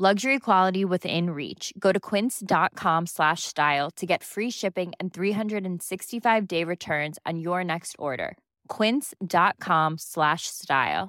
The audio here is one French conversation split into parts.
Luxury quality within reach. Go to quince.com slash style to get free shipping and 365 day returns on your next order. Quince.com slash style.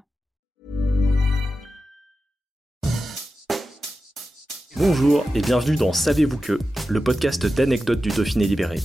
Bonjour et bienvenue dans Savez-vous que, le podcast d'anecdotes du Dauphiné libéré.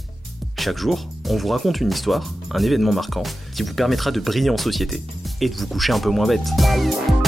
Chaque jour, on vous raconte une histoire, un événement marquant, qui vous permettra de briller en société et de vous coucher un peu moins bête.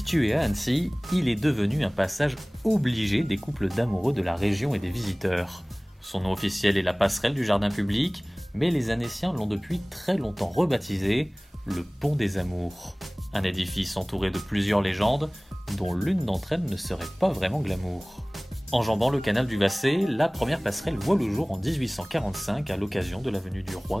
Situé à Annecy, il est devenu un passage obligé des couples d'amoureux de la région et des visiteurs. Son nom officiel est la passerelle du jardin public, mais les Annéciens l'ont depuis très longtemps rebaptisé le Pont des Amours. Un édifice entouré de plusieurs légendes, dont l'une d'entre elles ne serait pas vraiment glamour. Enjambant le canal du Vassé, la première passerelle voit le jour en 1845 à l'occasion de la venue du roi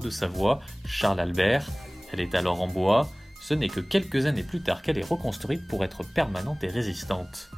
de Savoie, Charles Albert. Elle est alors en bois, ce n'est que quelques années plus tard qu'elle est reconstruite pour être permanente et résistante.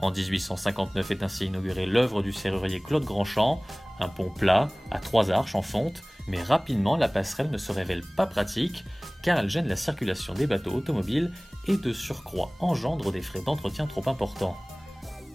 En 1859 est ainsi inaugurée l'œuvre du serrurier Claude Grandchamp, un pont plat, à trois arches en fonte, mais rapidement la passerelle ne se révèle pas pratique car elle gêne la circulation des bateaux automobiles et de surcroît engendre des frais d'entretien trop importants.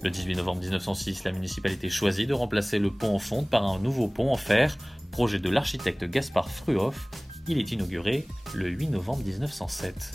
Le 18 novembre 1906, la municipalité choisit de remplacer le pont en fonte par un nouveau pont en fer, projet de l'architecte Gaspard Fruhoff. Il est inauguré le 8 novembre 1907.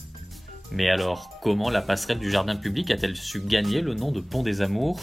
Mais alors, comment la passerelle du jardin public a-t-elle su gagner le nom de Pont des Amours?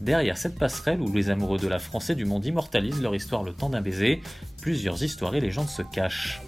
Derrière cette passerelle où les amoureux de la France et du monde immortalisent leur histoire le temps d'un baiser, plusieurs histoires et légendes se cachent.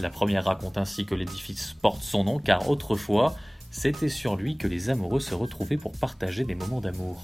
La première raconte ainsi que l'édifice porte son nom car autrefois, c'était sur lui que les amoureux se retrouvaient pour partager des moments d'amour.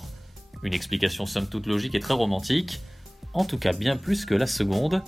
Une explication somme toute logique et très romantique, en tout cas bien plus que la seconde.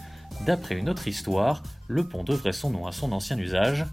D'après une autre histoire, le pont devrait son nom à son ancien usage.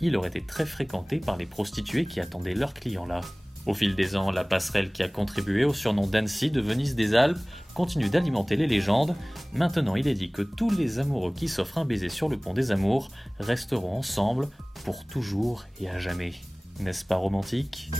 Il aurait été très fréquenté par les prostituées qui attendaient leurs clients là. Au fil des ans, la passerelle qui a contribué au surnom d'Annecy de Venise des Alpes continue d'alimenter les légendes. Maintenant, il est dit que tous les amoureux qui s'offrent un baiser sur le pont des amours resteront ensemble pour toujours et à jamais. N'est-ce pas romantique?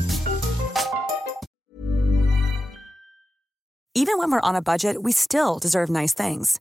Even when we're on a budget, we still deserve nice things.